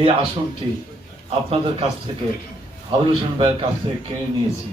এই আসনটি আপনাদের কাছ থেকে, আবুল হোসেন ভাইয়ের কাছ থেকে কেড়ে নিয়েছি।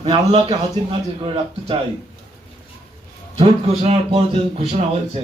আমি আল্লাহকে হাজির নাজির করে রাখতে চাই। জোট ঘোষণার পর যেদিন ঘোষণা হয়েছে,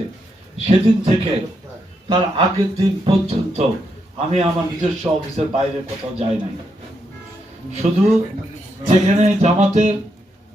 সেদিন থেকে তার আগের দিন পর্যন্ত আমি আমার নিজস্ব অফিসের বাইরে কোথাও যাই নাই। শুধু যেখানে জামাতের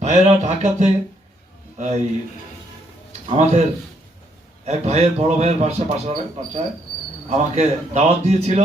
ভাইয়েরা ঢাকাতে আমাদের এক ভাইয়ের বড় ভাইয়ের বাসা বাসায় বাসায় আমাকে দাওয়াত দিয়েছিল,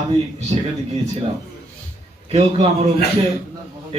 আমি সেখানে গিয়েছিলাম। কেউ কেউ আমার অফিসে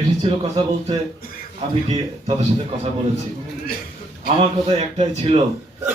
এসেছিল কথা বলতে, আমি গিয়ে তাদের সাথে কথা বলেছি। আমার কথা একটাই ছিল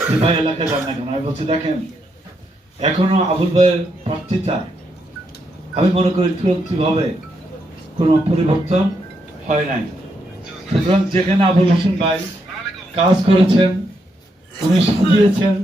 যে, ভাই, এলাকায় যান না কেন? আমি বলছি, দেখেন, এখনও আবুল ভাইয়ের প্রার্থিতা, আমি মনে করি তুরন্তি ভাবে কোনো পরিবর্তন হয় নাই। সুতরাং যেখানে আবুল হোসেন ভাই কাজ করেছেন, উনি সাজিয়েছেন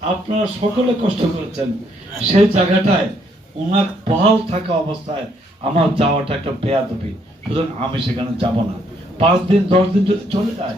আপনারা সকলে কষ্ট করেছেন। সেই জায়গাটায় ওনার বহাল থাকা অবস্থায় আমার যাওয়াটা একটা বেয়াদবি। সুতরাং আমি সেখানে যাব না। পাঁচ দিন, দশ দিন যদি চলে যায়,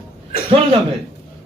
চলে যাবে।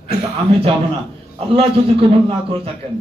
কিন্তু আমি যাব না। আল্লাহ যদি কবুল না করে থাকেন,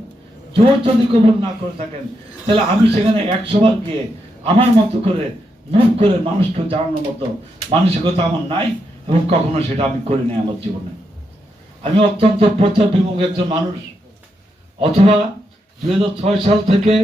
জোর যদি কবুল না করে থাকেন, তাহলে আমি সেখানে একশো বার গিয়ে আমার মতো করে মুখ করে মানুষকে জানানোর মতো মানসিকতা আমার নাই এবং কখনো সেটা আমি করি নাই আমার জীবনে। আমি অত্যন্ত প্রচার বিমুখ একজন মানুষ। অথবা দুই সাল থেকে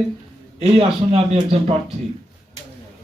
এই আসনে আমি একজন প্রার্থী।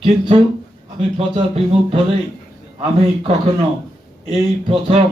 কিন্তু আমি প্রচার বিমুখ বলেই আমি কখনো এই প্রথম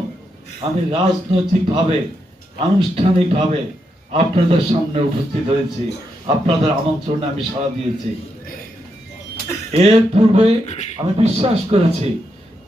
আমি রাজনৈতিকভাবে, আনুষ্ঠানিকভাবে আপনাদের সামনে উপস্থিত হয়েছি। আপনাদের আমন্ত্রণে আমি সাড়া দিয়েছি। এর পূর্বে আমি বিশ্বাস করেছি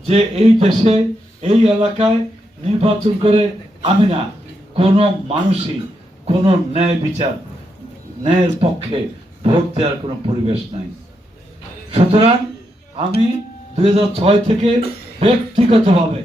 যে এই দেশে, এই এলাকায় নির্বাচন করে আমি না, কোনো মানুষই কোনো ন্যায় বিচার, ন্যায়ের পক্ষে ভোট দেওয়ার কোনো পরিবেশ নাই। সুতরাং আমি দু হাজার ছয় থেকে ব্যক্তিগতভাবে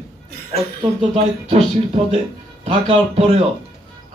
অত্যন্ত দায়িত্বশীল পদে থাকার পরেও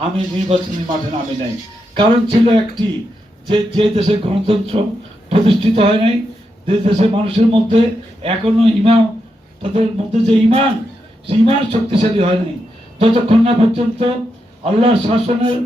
আমি নির্বাচনী মাঠে নামি নাই। কারণ ছিল একটি যে যে দেশে গণতন্ত্র প্রতিষ্ঠিত হয় নাই, যে দেশে মানুষের মধ্যে এখনও ইমাম, তাদের মধ্যে যে ইমান সে ইমান শক্তিশালী হয় নাই। যতক্ষণ না পর্যন্ত আল্লাহর শাসনের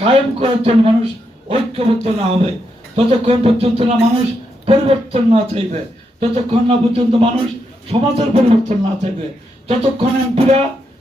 কায়েম করার জন্য মানুষ ঐক্যবদ্ধ না হবে। ততক্ষণ পর্যন্ত না মানুষ পরিবর্তন না চাইবে, ততক্ষণ না পর্যন্ত মানুষ সমাজের পরিবর্তন না চাইবে। যতক্ষণ এমপিরা,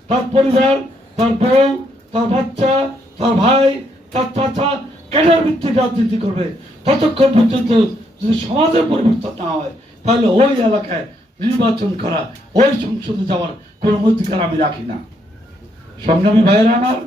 তার পরিবার, তার বউ, তার বাচ্চা, তার ভাই, তার চাচা ক্যাডার ভিত্তিক রাজনীতি করবে, ততক্ষণ পর্যন্ত যদি সমাজের পরিবর্তন না হয়, তাহলে ওই এলাকায় নির্বাচন করা, ওই সংসদে যাওয়ার কোনো অধিকার আমি রাখি না। সংগ্রামী ভাইয়েরা আমার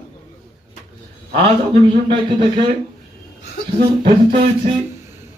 আজ হোসেন ভাইকে দেখে ব্যথিত হয়েছি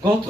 গত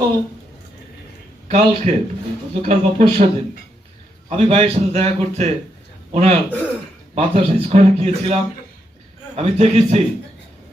কালকে, গতকাল বা পরশু দিন। আমি ভাইয়ের সাথে দেখা করতে ওনার মাদ্রাসা স্কুলে গিয়েছিলাম। আমি দেখেছি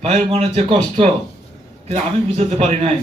ভাইয়ের মনে যে কষ্ট, কিন্তু আমি বুঝতে পারি নাই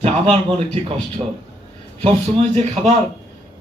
যে আমার মনে কি কষ্ট। সবসময় যে খাবার,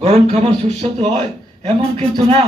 গরম খাবার সুস্বাদু হয়, এমন কিন্তু না।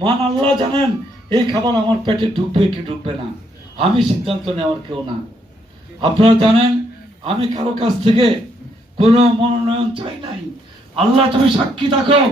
মহান আল্লাহ জানেন, এই খাবার আমার পেটে ঢুকবে কি ঢুকবে না। আমি সিদ্ধান্ত নেওয়ার কেউ না। আপনারা জানেন, আমি কারও কাছ থেকে কোনো মনোনয়ন চাই নাই। আল্লাহ, তুমি সাক্ষী থাকো,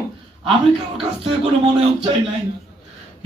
আমি কারও কাছ থেকে কোনো মনোনয়ন চাই নাই।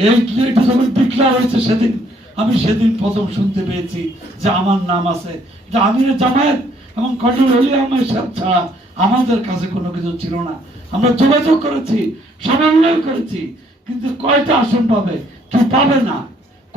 এই এটা যখন হয়েছে সেদিন। আমি সেদিন প্রথম শুনতে পেয়েছি যে আমার নাম আছে। এটা জামায়াত এবং হলি আমার সাহেব ছাড়া আমাদের কাছে কোনো কিছু ছিল না। আমরা যোগাযোগ করেছি, সমন্বয় করেছি, কিন্তু কয়টা আসন পাবে কি পাবে না।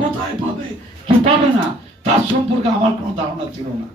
কোথায় পাবে? কি পাবে না, তার সম্পর্কে আমার কোনো ধারণা ছিল না।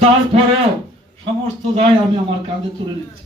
তারপরেও সমস্ত দায় আমি আমার কাঁধে তুলে নিচ্ছি।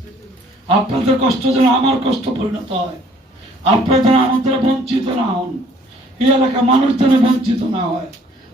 আপনাদের কষ্ট যেন আমার কষ্ট পরিণত হয়। আপনারা আমাদের বঞ্চিত না হন। এই এলাকা মানুষ যেন বঞ্চিত না হয়।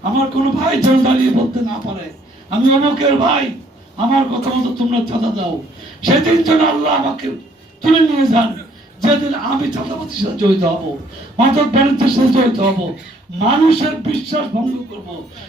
আমার কোনো ভাই যেন দাঁড়িয়ে বলতে না পারে। আমি অমুকের ভাই। আমার কথা মতো তোমরা চাঁদা দাও। সেদিন যেন আল্লাহ আমাকে তুলে নিয়ে যান। যেদিন আমি চাঁদাবাতির সাথে জড়িত হব, মাদক বাণিজ্যের সাথে জড়িত হব, মানুষের বিশ্বাস ভঙ্গ করব,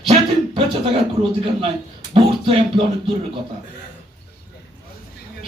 সেদিন বেঁচে থাকার কোনো অধিকার নাই। মুহূর্ত এমপি অনেক দূরের কথা।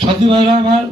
সাথী ভাইরা আমার,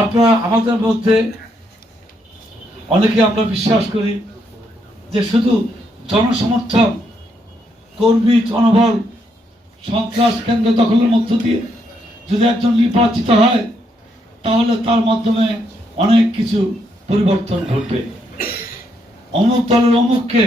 আপনারা আমাদের মধ্যে অনেকে আমরা বিশ্বাস করি যে শুধু জনসমর্থন, কর্মী, জনবল, সন্ত্রাস কেন্দ্র দখলের মধ্য দিয়ে যদি একজন নির্বাচিত হয় তাহলে তার মাধ্যমে অনেক কিছু পরিবর্তন ঘটবে। অমুক দলের অমুককে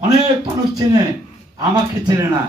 অনেক মানুষ চেনে, আমাকে চেনে না।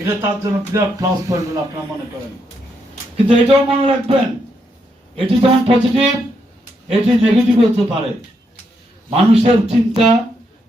এটা তার জন্য বিরাট প্লাস পয়েন্ট বলে আপনারা মনে করেন। কিন্তু এটাও মনে রাখবেন, এটি যেমন পজিটিভ এটি নেগেটিভ হতে পারে। মানুষের চিন্তা,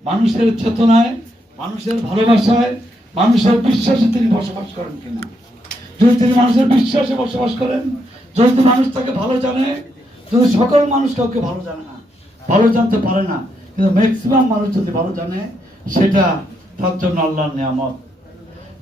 মানুষের চেতনায়, মানুষের ভালোবাসায়, মানুষের বিশ্বাসে তিনি বসবাস করেন কিনা? যদি তিনি মানুষের বিশ্বাসে বসবাস করেন যদি মানুষ তাকে ভালো জানে, যদি সকল মানুষ কাউকে ভালো জানে না, ভালো জানতে পারে না, কিন্তু ম্যাক্সিমাম মানুষ যদি ভালো জানে, সেটা তার জন্য আল্লাহর নিয়ামত।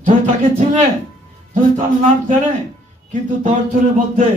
যদি তাকে চিনে, যদি তার নাম জানে, কিন্তু দশ জনের মধ্যে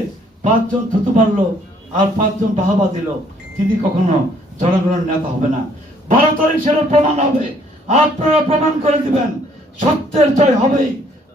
পাঁচজন থুতু মারলো আর পাঁচজন বাহাবা দিল, তিনি কখনো জনগণের নেতা হবে না। বারো তারিখ সেটা প্রমাণ হবে। আপনারা প্রমাণ করে দিবেন, সত্যের জয় হবেই,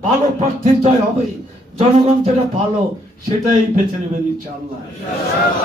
ভালো প্রার্থীর জয় হবেই, জনগণ যেটা ভালো সেটাই বেছে নেবেন ইনশাআল্লাহ।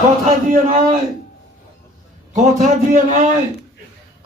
কথা দিয়ে নয়, কথা দিয়ে নয়,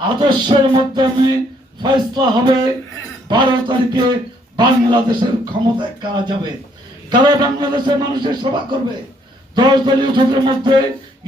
আদর্শের মাধ্যমে ফয়সলা হবে। বারো তারিখে বাংলাদেশের ক্ষমতায় কারা যাবে? কারা বাংলাদেশের মানুষের সেবা করবে? দশ দলীয় জোটের মধ্যে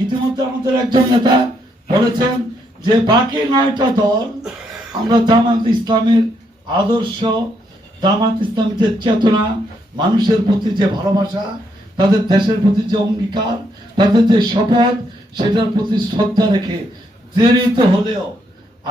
ইতিমধ্যে আমাদের একজন নেতা বলেছেন যে, বাকি নয়টা দল আমরা জামাত ইসলামের আদর্শ, জামাত ইসলামের চেতনা, মানুষের প্রতি যে ভালোবাসা তাদের দেশের প্রতি যে অঙ্গীকার তাদের যে শপথ সেটার প্রতি শ্রদ্ধা রেখে দেরিতে হলেও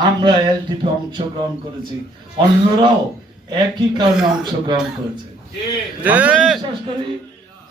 আমরা এলডিপি অংশগ্রহণ করেছি। অন্যরাও একই কারণে অংশগ্রহণ করেছে। বিশ্বাস করি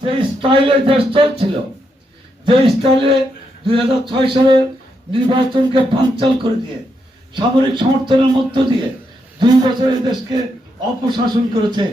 যে স্টাইলে দেশ চলছিল যে স্টাইলে দুই হাজার ছয় সালের নির্বাচনকে পাঞ্চাল করে দিয়ে সামরিক সমর্থনের মধ্য দিয়ে দুই বছর দেশকে অপশাসন করেছে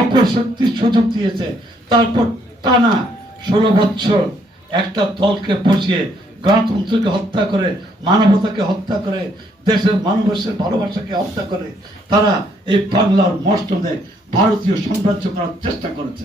অপশক্তির সুযোগ দিয়েছে। তারপর টানা ষোলো বছর একটা দলকে বসিয়ে গণতন্ত্রকে হত্যা করে, মানবতাকে হত্যা করে, দেশের মানুষের ভালোবাসাকে হত্যা করে, তারা এই বাংলার মষ্টমে ভারতীয় সাম্রাজ্য করার চেষ্টা করেছে।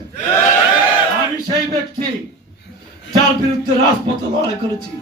আমি সেই ব্যক্তি যার বিরুদ্ধে রাজপথে লড়াই করেছি।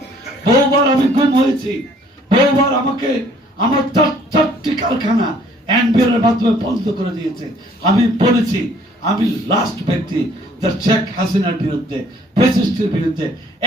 বহুবার আমি গুম হয়েছি। বহুবার আমাকে আমার চার- চারটি কারখানা এনবিআর মাধ্যমে বন্ধ করে দিয়েছে। আমি বলেছি আমি লাস্ট ব্যক্তি যার শেখ হাসিনার বিরুদ্ধে ফেসিস্টের বিরুদ্ধে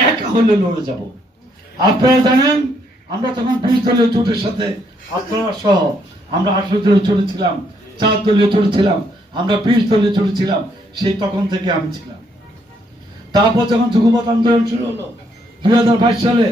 একা হলে লড়ে যাব। আপনারা জানেন, আমরা তখন বিশ দলীয় জোটের সাথে আপনারা সহ আমরা আঠারো দলীয় জোটে ছিলাম, চার দলীয় জোটে ছিলাম, আমরা বিশ দলীয় জোটে ছিলাম, সেই তখন থেকে আমি ছিলাম। তারপর যখন যুগপথ আন্দোলন শুরু হলো, দুই হাজার বাইশ সালে,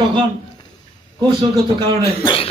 তখন কৌশলগত কারণে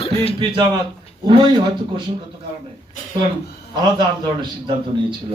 বিএনপি জামাত, উভয়ই হয়তো কৌশলগত কারণে তখন আলাদা আন্দোলনের সিদ্ধান্ত নিয়েছিল।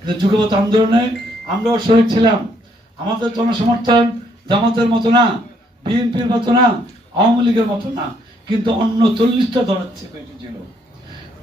কিন্তু যুগপথ আন্দোলনে আমরাও শরীর ছিলাম। আমাদের জনসমর্থন জামাতের মতো না, বিএনপির মতো না, আওয়ামী লীগের মতো না। কিন্তু অন্য চল্লিশটা দলের চেয়ে বেশি ছিল।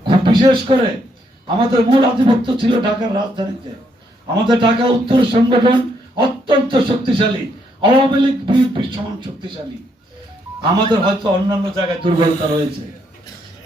খুব বিশেষ করে আমাদের মূল আধিপত্য ছিল ঢাকার রাজধানীতে। আমাদের ঢাকা উত্তর সংগঠন অত্যন্ত শক্তিশালী, আওয়ামী লীগ বিএনপির সমান শক্তিশালী। আমাদের হয়তো অন্যান্য জায়গায় দুর্বলতা রয়েছে।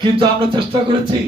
কিন্তু আমরা চেষ্টা করেছি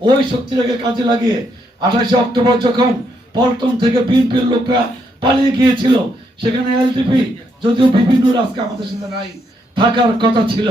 ওই শক্তিটাকে কাজে লাগিয়ে আঠাশে অক্টোবর যখন পল্টন থেকে বিএনপির লোকরা পালিয়ে গিয়েছিল, সেখানে এলডিপি, যদিও বিভিন্ন আজকে আমাদের সাথে নাই, থাকার কথা ছিল।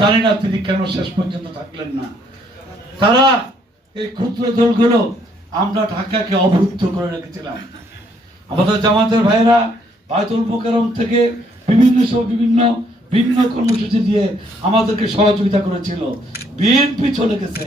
জানি না তিনি কেন শেষ পর্যন্ত থাকলেন না। তারা এই ক্ষুদ্র দলগুলো আমরা ঢাকাকে অবরুদ্ধ করে রেখেছিলাম। আমাদের জামাতের ভাইরা বায়তুল মোকারম থেকে বিভিন্ন সব বিভিন্ন ভিন্ন কর্মসূচি দিয়ে আমাদেরকে সহযোগিতা করেছিল। বিএনপি চলে গেছে।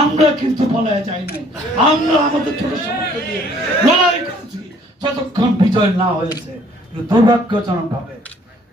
আমরা কিন্তু পলায় যাই নাই। আমরা আমাদের ছোট সামর্থ্য দিয়ে লড়াই করেছি। যতক্ষণ বিজয় না হয়েছে দুর্ভাগ্যজনক ভাবে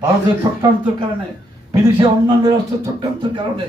ভারতের চক্রান্তের কারণে, বিদেশি অন্যান্য রাষ্ট্রের চক্রান্তের কারণে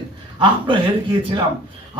আমরা হেরে গিয়েছিলাম।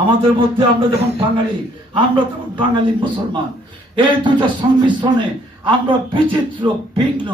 আমাদের মধ্যে আমরা যখন বাঙালি, আমরা তখন বাঙালি মুসলমান। এই দুটা সংমিশ্রণে আমরা বিচিত্র, ভিন্ন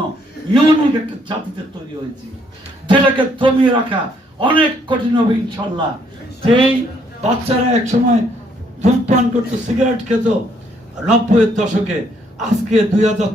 ইউনিক একটা জাতিতে তৈরি হয়েছি। যেটাকে দমিয়ে রাখা অনেক কঠিন হবে যেই বাচ্চারা এক সময় ধূমপান করতো, সিগারেট খেত। নব্বইয়ের দশকে, আজকে দুই হাজার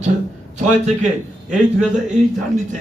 ছয় থেকে এই দুই হাজার, এই জার্নিতে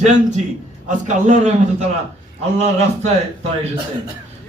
জেনজি আজকে আল্লাহর রহমতে তারা আল্লাহর রাস্তায় তারা এসেছে।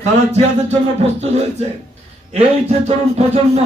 তারা জিহাদের জন্য প্রস্তুত হয়েছে। এই যে তরুণ প্রজন্ম,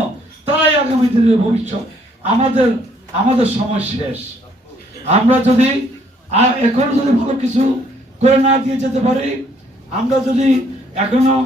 তারাই আগামী দিনের ভবিষ্যৎ। আমাদের আমাদের সময় শেষ। আমরা যদি এখনও যদি ভালো কিছু করে না দিয়ে যেতে পারি, আমরা যদি এখনও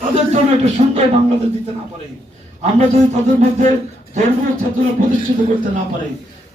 তাদের জন্য একটা সুন্দর বাংলাদেশ দিতে না পারি। আমরা যদি তাদের মধ্যে ধর্মীয় চেতনা প্রতিষ্ঠিত করতে না পারি,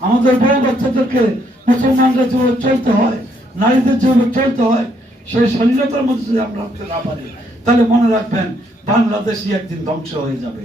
আমাদের বড় বাচ্চাদেরকে মুসলমানরা যেভাবে চলতে হয়, নারীদের যেভাবে চলতে হয়, সেই স্বাধীনতার মধ্যে যদি আমরা রাখতে না পারি, তাহলে মনে রাখবেন বাংলাদেশই একদিন ধ্বংস হয়ে যাবে।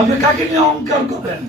আপনি কাকে নিয়ে অহংকার করবেন?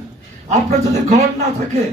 আপনার যদি ঘর না থাকে,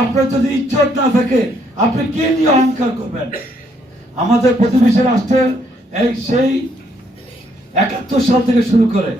আপনার যদি ইজ্জত না থাকে, আপনি কে নিয়ে অহংকার করবেন? আমাদের প্রতিবেশী রাষ্ট্রের এই সেই একাত্তর সাল থেকে শুরু করে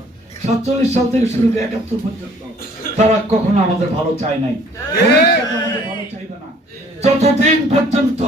সাতচল্লিশ সাল থেকে শুরু করে একাত্তর পর্যন্ত তারা কখনো আমাদের ভালো চায় নাই। ভালো চাইবে না। যতদিন পর্যন্ত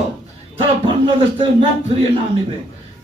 তারা বাংলাদেশ থেকে মুখ ফিরিয়ে না নিবে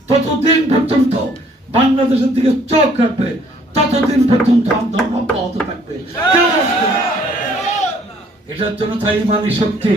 ততদিন পর্যন্ত বাংলাদেশের দিকে চোখ রাখবে ততদিন পর্যন্ত আন্দোলন অব্যাহত থাকবে। এটার জন্য চাই ইমানি শক্তি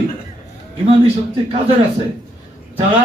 ইমানি শক্তি কাদের আছে? যারা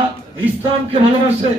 ইসলামকে ভালোবাসে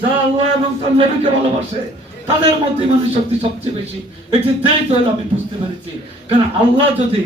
যারা আল্লাহ এবং তার নবীকে ভালোবাসে তাদের মধ্যে ইমানি শক্তি সবচেয়ে বেশি। একটি দেরিতে হলে আমি বুঝতে পেরেছি। কারণ আল্লাহ যদি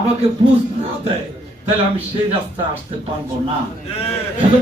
আমাকে বুঝ না দেয়, তাহলে আমি সেই রাস্তায় আসতে পারব না।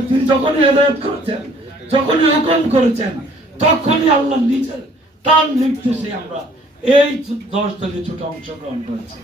তিনি যখনই হেদায়ত করেছেন, যখনই হুকুম করেছেন, তখনই আল্লাহ নিজের, তার নির্দেশে আমরা এই দশ দলীয় ছোট অংশগ্রহণ করেছি।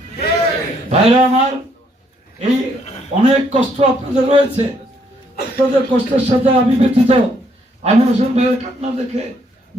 ভাইরা আমার, এই অনেক কষ্ট আপনাদের রয়েছে। আপনাদের কষ্টের সাথে আমি ব্যতীত, আমি হোসেন ভাইয়ের কান্না দেখে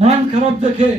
মন খারাপ দেখে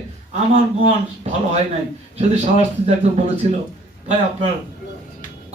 আমার মন ভালো হয় নাই। সেদিন সারাস্তিতে একদম বলেছিল, ভাই, আপনার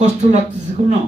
কষ্ট লাগতেছে কোনো?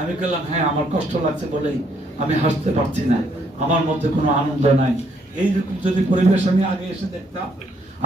আমি বললাম হ্যাঁ আমার কষ্ট লাগছে বলেই আমি হাসতে পারছি না। আমার মধ্যে কোনো আনন্দ নাই। এইরকম যদি পরিবেশ আমি আগে এসে দেখতাম,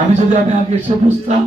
আমি যদি আমি আগে এসে বুঝতাম,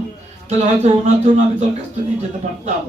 তাহলে হয়তো ওনার জন্য আমি দরখাস্ত নিয়ে যেতে পারতাম।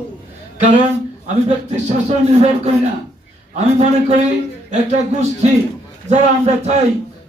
কারণ আমি ব্যক্তির শাসন নির্ভর করি না। আমি মনে করি একটা গোষ্ঠী, যারা আমরা চাই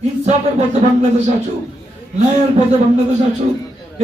ইনসাফের পথে বাংলাদেশ আসুক ন্যায়ের পথে বাংলাদেশ আসুক,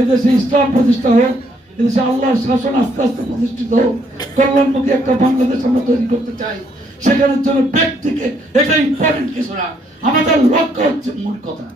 এদেশে ইসলাম প্রতিষ্ঠা হোক, এদেশে আল্লাহর শাসন আস্তে আস্তে প্রতিষ্ঠিত হোক, কল্যাণমুখী একটা বাংলাদেশ আমরা তৈরি করতে চাই। সেখানের জন্য ব্যক্তিকে এটা ইম্পর্টেন্ট কিছু না। আমাদের লক্ষ্য হচ্ছে মূল কথা।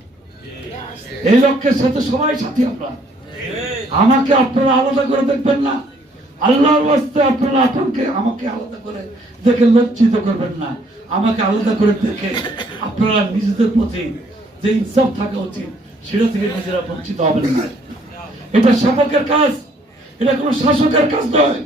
এই লক্ষ্যের সাথে সবাই সাথী আমরা। আমাকে আপনারা আলাদা করে দেখবেন না। আল্লাহর ওয়াস্তে আপনারা আপনাকে, আমাকে আলাদা করে দেখে লজ্জিত করবেন না। আমাকে আলাদা করে দেখে আপনারা নিজেদের প্রতি যে ইনসাফ থাকা উচিত সেটা থেকে নিজেরা বঞ্চিত হবেন না। এটা শাসকের কাজ, এটা কোনো শাসকের কাজ নয়।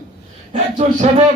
একজন সেবক,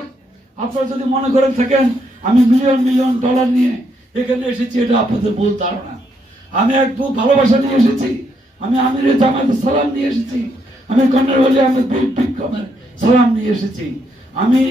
আপনারা যদি মনে করে থাকেন, আমি মিলিয়ন মিলিয়ন ডলার নিয়ে এখানে এসেছি, এটা আপনাদের ভুল ধারণা। আমি এক বুক ভালোবাসা নিয়ে এসেছি, আমি আমির জামাত সালাম নিয়ে এসেছি, আমি কন্যার বলি আমি বিক্রমের সালাম নিয়ে এসেছি। আমি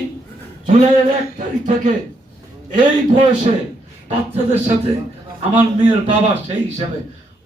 জুলাইয়ের এক তারিখ থেকে এই বয়সে বাচ্চাদের সাথে আমার মেয়ের বাবা সেই হিসাবে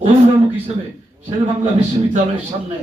অভিভাবক হিসেবে শের বাংলা বিশ্ববিদ্যালয়ের সামনে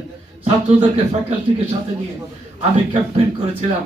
ছাত্রদেরকে ফ্যাকাল্টিকে সাথে নিয়ে আমি ক্যাম্পেইন করেছিলাম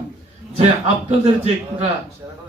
যে আপনাদের যে একটা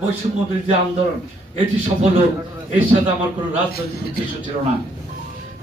বৈষম্য বিরোধী আন্দোলন, এটি সফল হোক, এর সাথে আমার কোনো রাজনৈতিক উদ্দেশ্য ছিল না।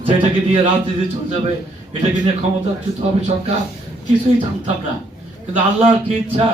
যে এটাকে দিয়ে রাজনীতি চলে যাবে, এটাকে নিয়ে ক্ষমতাচ্যুত হবে সরকার, কিছুই জানতাম না। কিন্তু আল্লাহর কি ইচ্ছা,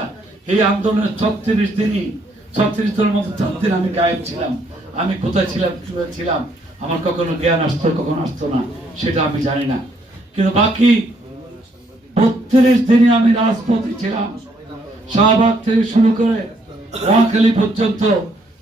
এই আন্দোলনের ছত্রিশ দিনই, ছত্রিশ দিনের মতো চার দিন আমি গায়েব ছিলাম। আমি কোথায় ছিলাম ছিলাম আমার কখনো জ্ঞান আসতো, কখনো আসতো না, সেটা আমি জানি না। কিন্তু বাকি বত্রিশ দিনে আমি রাজপথে ছিলাম। শাহবাগ থেকে শুরু করে মহাখালী পর্যন্ত,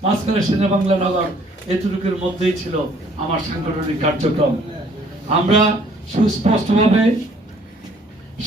মাঝখানে বাংলা নগর, এতটুকুর মধ্যেই ছিল আমার সাংগঠনিক কার্যক্রম। আমরা সুস্পষ্টভাবে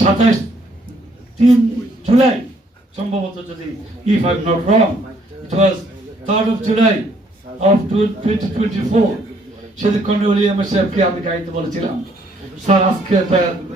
সাতাশ তিন জুলাই, সম্ভবত যদি if I not wrong it was third of July of twenty twenty four সাহেবকে আমি গাইতে বলেছিলাম। স্যার, আজকে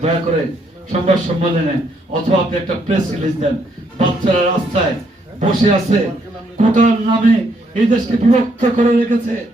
দয়া- করে সংবাদ সম্মেলনে অথবা আপনি একটা প্রেস রিলিজ দেন। বাচ্চারা রাস্তায় বসে আছে, কোটার নামে এই দেশকে বিভক্ত করে রেখেছে।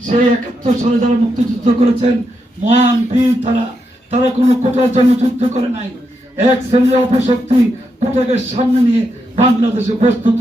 সেই একাত্তর সালে যারা মুক্তিযুদ্ধ করেছেন, মহান বীর তারা তারা কোনো কোটার জন্য যুদ্ধ করে নাই। এক শ্রেণির অপশক্তি কোটাকে সামনে নিয়ে বাংলাদেশে বস্তুত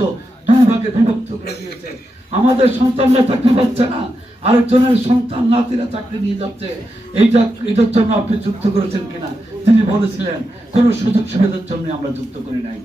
দুই ভাগে বিভক্ত করে দিয়েছে। আমাদের সন্তানরা চাকরি পাচ্ছে না। আরেকজনের সন্তান নাতিরা চাকরি নিয়ে যাচ্ছে। এইটা এটার জন্য আপনি যুদ্ধ করেছেন কিনা? তিনি বলেছিলেন, কোন সুযোগ সুবিধার জন্য আমরা যুদ্ধ করি নাই।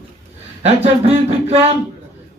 একজন বীর বিক্রম,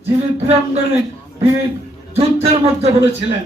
যিনি প্রিয়ঙ্গনে বীর যুদ্ধের মধ্যে বলেছিলেন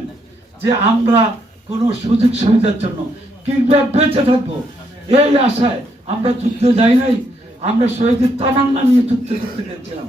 যে আমরা কোন সুযোগ সুবিধার জন্য কিংবা বেঁচে থাকব। এই আশায় আমরা যুদ্ধে যাই নাই। আমরা শহীদের তামান্না নিয়ে যুদ্ধ করতে গেছিলাম।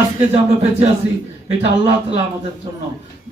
আজকে যে আমরা বেঁচে আছি, এটা আল্লাহ তালা আমাদের জন্য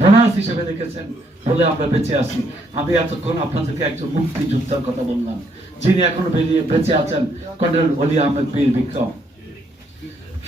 বোনাস হিসেবে রেখেছেন বলে আমরা বেঁচে আছি। আমি এতক্ষণ আপনাদেরকে একজন মুক্তিযোদ্ধার কথা বললাম, যিনি এখনও বেরিয়ে বেঁচে আছেন, কর্নেল অলি আহমেদ বীর বিক্রম।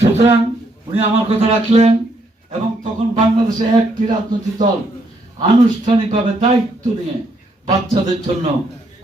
সুতরাং উনি আমার কথা রাখলেন এবং তখন বাংলাদেশে একটি রাজনৈতিক দল আনুষ্ঠানিকভাবে দায়িত্ব নিয়ে বাচ্চাদের জন্য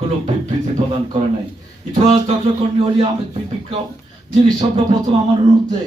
কোনো বিবৃতি প্রদান করে নাই। ইট ওয়াজ ডক্টর কর্ণী অলি আহমেদ বি বিক্রম, যিনি সর্বপ্রথম আমার অনুরোধে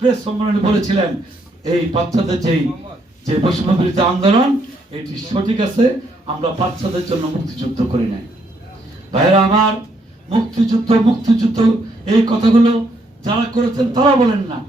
প্রেস সম্মেলনে বলেছিলেন, এই বাচ্চাদের যেই যে বৈষম্য বিরোধী আন্দোলন, এটি সঠিক আছে, আমরা বাচ্চাদের জন্য মুক্তিযুদ্ধ করি নাই। ভাইরা আমার মুক্তিযুদ্ধ মুক্তিযুদ্ধ, এই কথাগুলো যারা করেছেন তারা বলেন না।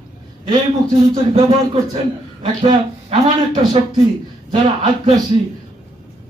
এই মুক্তিযুদ্ধকে ব্যবহার করছেন একটা এমন একটা শক্তি যারা আগ্রাসী,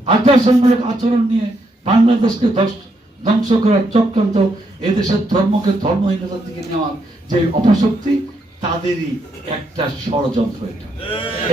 আগ্রাসনমূলক আচরণ নিয়ে বাংলাদেশকে ধ্বস- করার চক্রান্ত এদেশের ধর্মকে ধর্মহীনতার দিকে নেওয়ার যে অপশক্তি তাদেরই একটা ষড়যন্ত্র এটা।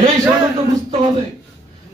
এই ষড়যন্ত্র বুঝতে হবে।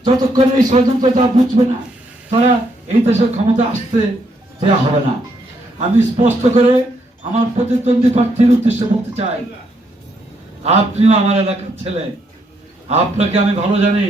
যতক্ষণ এই ষড়যন্ত্র তা বুঝবে না, তারা এই দেশের ক্ষমতা আসতে দেওয়া হবে না। আমি স্পষ্ট করে আমার প্রতিদ্বন্দ্বী প্রার্থীর উদ্দেশ্যে বলতে চাই, আপনিও আমার এলাকার ছেলে। আপনাকে আমি ভালো জানি।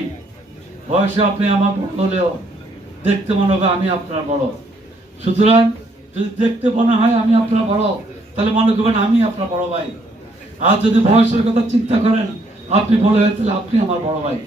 বয়সে আপনি আমার বড় হলেও দেখতে মনে হবে আমি আপনার বড়। সুতরাং যদি দেখতে মনে হয় আমি আপনার বড়, তাহলে মনে করবেন আমি আপনার বড় ভাই। আর যদি বয়সের কথা চিন্তা করেন, আপনি বড় হয়ে তাহলে আপনি আমার বড় ভাই।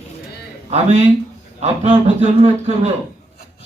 আমি আপনার প্রতি অনুরোধ করব,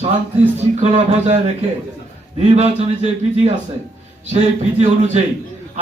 শান্তি শৃঙ্খলা বজায় রেখে নির্বাচনে যে বিধি আছে, সেই বিধি অনুযায়ী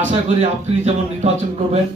আশা করি আপনি যেমন নির্বাচন করবেন,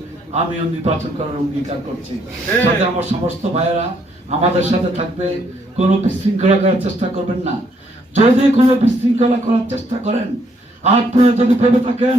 আমিও নির্বাচন করার অঙ্গীকার করছি। সাথে আমার সমস্ত ভাইয়েরা আমাদের সাথে থাকবে, কোনো বিশৃঙ্খলা করার চেষ্টা করবেন না। যদি কোনো বিশৃঙ্খলা করার চেষ্টা করেন, আপনারা যদি ভেবে থাকেন,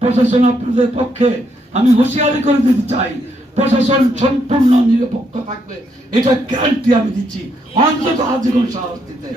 প্রশাসন আপনাদের পক্ষে আমি হুঁশিয়ারি করে দিতে চাই। প্রশাসন সম্পূর্ণ নিরপেক্ষ থাকবে। এটা গ্যারান্টি আমি দিচ্ছি। অন্তত আজীবন সাহস দিতে।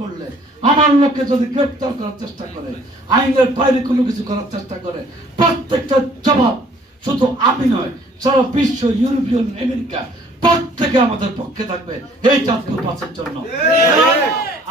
করলে আমার লোককে যদি গ্রেপ্তার করার চেষ্টা করে আইনের বাইরে কোনো কিছু করার চেষ্টা করে প্রত্যেকটা জবাব শুধু আমি নয় সারা বিশ্ব ইউরোপিয়ান আমেরিকা প্রত্যেকে আমাদের পক্ষে থাকবে এই চাঁদপুর পাশের জন্য।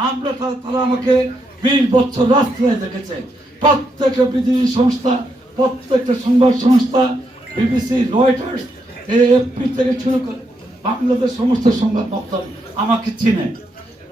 আমরা তারা আমাকে বিশ বছর রাস্তায় দেখেছে। প্রত্যেকটা পৃথিবী সংস্থা, প্রত্যেকটা সংবাদ সংস্থা, বিবিসি, রয়টার্স, এএফপি থেকে শুরু করে বাংলাদেশ সমস্ত সংবাদ মাধ্যম আমাকে চিনে।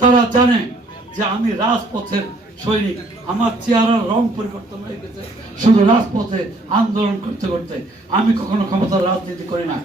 তারা জানে যে আমি রাজপথের সৈনিক। আমার চেহারার রং পরিবর্তন হয়ে গেছে। শুধু রাজপথে আন্দোলন করতে করতে আমি কখনো ক্ষমতার রাজনীতি করি না।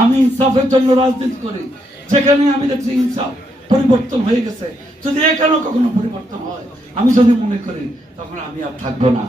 আমি ইনসাফের জন্য রাজনীতি করি। যেখানে আমি দেখছি ইনসাফ পরিবর্তন হয়ে গেছে। যদি এখানেও কখনো পরিবর্তন হয়, আমি যদি মনে করি তখন আমি আর থাকব না।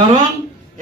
কারণ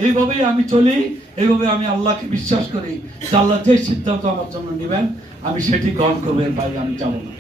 এইভাবেই আমি চলি এইভাবে আমি আল্লাহকে বিশ্বাস করি। আল্লাহ যে সিদ্ধান্ত আমার জন্য নেবেন, আমি সেটি গ্রহণ করব, এর বাইরে আমি যাব না।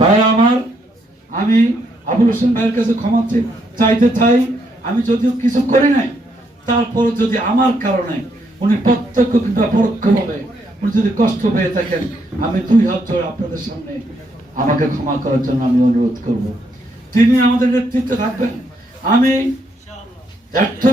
ভাই আমার, আমি আবুল হোসেন ভাইয়ের কাছে ক্ষমা চাইতে চাই। আমি যদিও কিছু করি নাই তারপর যদি আমার কারণে উনি প্রত্যক্ষ কিংবা পরোক্ষভাবে উনি যদি কষ্ট পেয়ে থাকেন, আমি দুই হাত জোড়ে আপনাদের সামনে আমাকে ক্ষমা করার জন্য আমি অনুরোধ করব। তিনি আমাদের নেতৃত্বে থাকবেন। আমি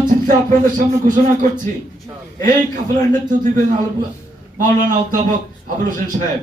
চিত্তে আপনাদের সামনে ঘোষণা করছি, এই কাফেলার নেতৃত্ব দিবেন মাওলানা অধ্যাপক আবুল হোসেন সাহেব।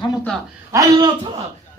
ক্ষমতা আল্লাহ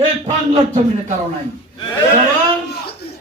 এই বাংলার জমিনে কারও নাই। কারণ?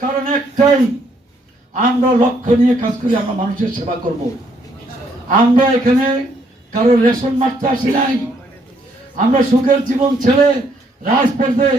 কারণ একটাই আমরা লক্ষ্য নিয়ে কাজ করি, আমরা মানুষের সেবা করব। আমরা এখানে কারও রেশন মারতে আসি নাই। আমরা সুখের জীবন ছেড়ে রাজপথে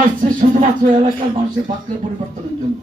আসছি শুধুমাত্র এলাকার মানুষের ভাগ্যের পরিবর্তনের জন্য।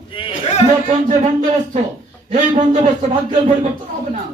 যে বন্দোবস্ত, এই বন্দোবস্ত ভাগ্যের পরিবর্তন হবে না।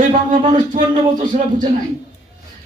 এই বাংলা মানুষ চুয়ান্ন বছর সেটা বুঝে নাই।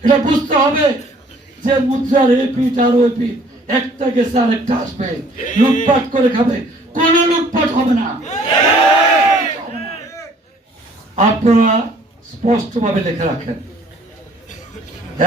এটা বুঝতে হবে যে মুদ্রার আর ওই পিঠ, একটা গেছে আর একটা আসবে। লুটপাট করে খাবে। কোন লুটপাট হবে না। আপনারা স্পষ্টভাবে লিখে রাখেন।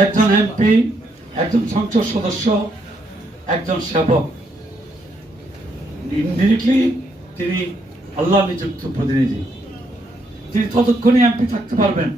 একজন এমপি একজন সংসদ সদস্য, একজন সেবক। ইনডিরেক্টলি তিনি আল্লাহ নিযুক্ত প্রতিনিধি। তিনি ততক্ষণই এমপি থাকতে পারবেন,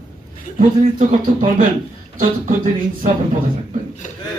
প্রতিনিধিত্ব করতে পারবেন, যতক্ষণ তিনি ইনসাফের পথে থাকবেন।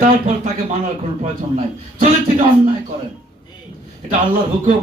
তারপর তাকে মানার কোনো প্রয়োজন নাই। যদি তিনি অন্যায় করেন এটা আল্লাহর হুকুম।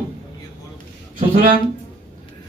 সুতরাং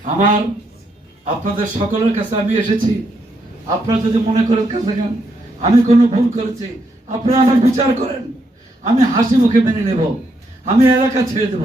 আমার, আপনাদের সকলের কাছে আমি এসেছি। আপনারা যদি মনে করেন কাছে থাকেন আমি কোনো ভুল করেছি। আপনারা আমার বিচার করেন। আমি হাসি মুখে মেনে নেব। আমি এলাকা ছেড়ে দেব।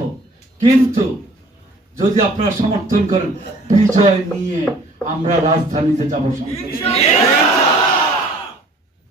কিন্তু যদি আপনারা সমর্থন করেন, বিজয় নিয়ে আমরা রাজধানীতে যাব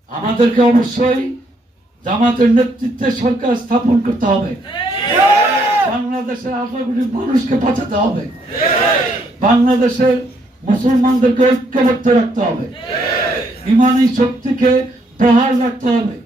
আমাদেরকে অবশ্যই জামাতের নেতৃত্বে সরকার স্থাপন করতে হবে। বাংলাদেশের আঠারো কোটি মানুষকে বাঁচাতে হবে। বাংলাদেশের মুসলমানদেরকে ঐক্যবদ্ধ রাখতে হবে। ইমানি শক্তিকে বহাল রাখতে হবে।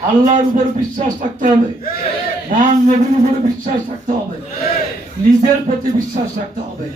আল্লাহর উপর বিশ্বাস রাখতে হবে। মহান নবীর উপরে বিশ্বাস রাখতে হবে। নিজের প্রতি বিশ্বাস রাখতে হবে।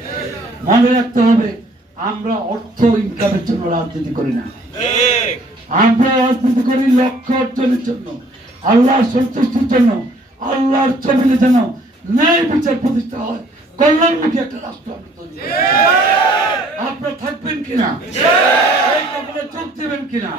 মনে রাখতে হবে, আমরা অর্থ ইনকামের জন্য রাজনীতি করি না। আমরা রাজনীতি করি লক্ষ্য অর্জনের জন্য, আল্লাহর সন্তুষ্টির জন্য, আল্লাহর জমিনে যেন ন্যায় বিচার প্রতিষ্ঠা হয়। কল্যাণমুখী একটা রাষ্ট্র। আপনারা থাকবেন কিনা এই ব্যাপারে দেবেন কিনা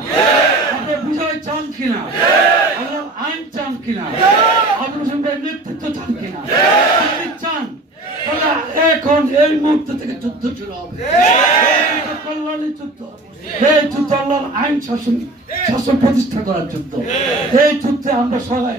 আপনারা বিজয় চান কিনা আল্লাহ আইন চান কিনা হোসেন ভাই নেতৃত্ব চান কিনা আপনি চান। এখন এই মুহূর্ত থেকে যুদ্ধ শুরু হবে। কল্যাণের যুদ্ধ এই যুদ্ধ আল্লাহর আইন শাসন শাসন প্রতিষ্ঠা করার যুদ্ধ এই যুদ্ধে আমরা সবাই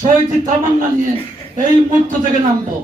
শহীদ তামান্না নিয়ে এই মুহূর্ত থেকে নামবো।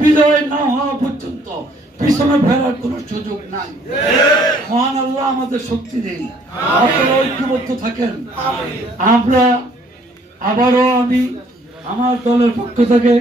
বিজয় না হওয়া পর্যন্ত পিছনে ফেরার কোনো সুযোগ নাই। মহান আল্লাহ আমাদের শক্তি দেই আপনারা ঐক্যবদ্ধ থাকেন। আমরা আবারও আমি আমার দলের পক্ষ থেকে,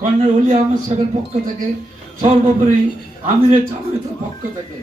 কর্নেল অলি আহমেদ সাহেবের পক্ষ থেকে, সর্বোপরি আমিরের জামায়াতের পক্ষ থেকে,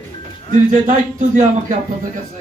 তিনি যে দায়িত্ব দিয়ে আমাকে আপনাদের কাছে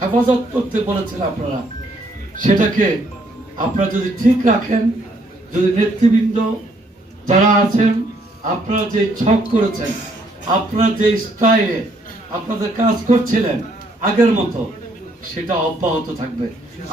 হেফাজত করতে বলেছিলেন আপনারা, সেটাকে আপনারা যদি ঠিক রাখেন, যদি নেতৃবৃন্দ যারা আছেন, আপনারা যে ছক করেছেন, আপনারা যে স্টাইলে আপনাদের কাজ করছিলেন আগের মতো, সেটা অব্যাহত থাকবে।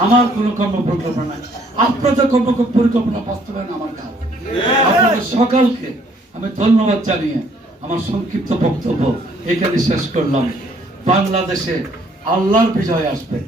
আমার কোনো কর্ম পরিকল্পনা নাই। আপনাদের কর্ম পরিকল্পনা বাস্তবায়ন আমার কাজ। আপনাদের সকালকে আমি ধন্যবাদ জানিয়ে আমার সংক্ষিপ্ত বক্তব্য এখানে শেষ করলাম। বাংলাদেশে আল্লাহর বিজয় আসবে।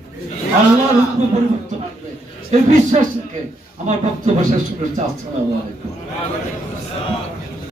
আল্লাহর পরিবর্তন আসবে। এই বিশ্বাস থেকে আমার বক্তব্য শেষ করতে আসসালামু আলাইকুম।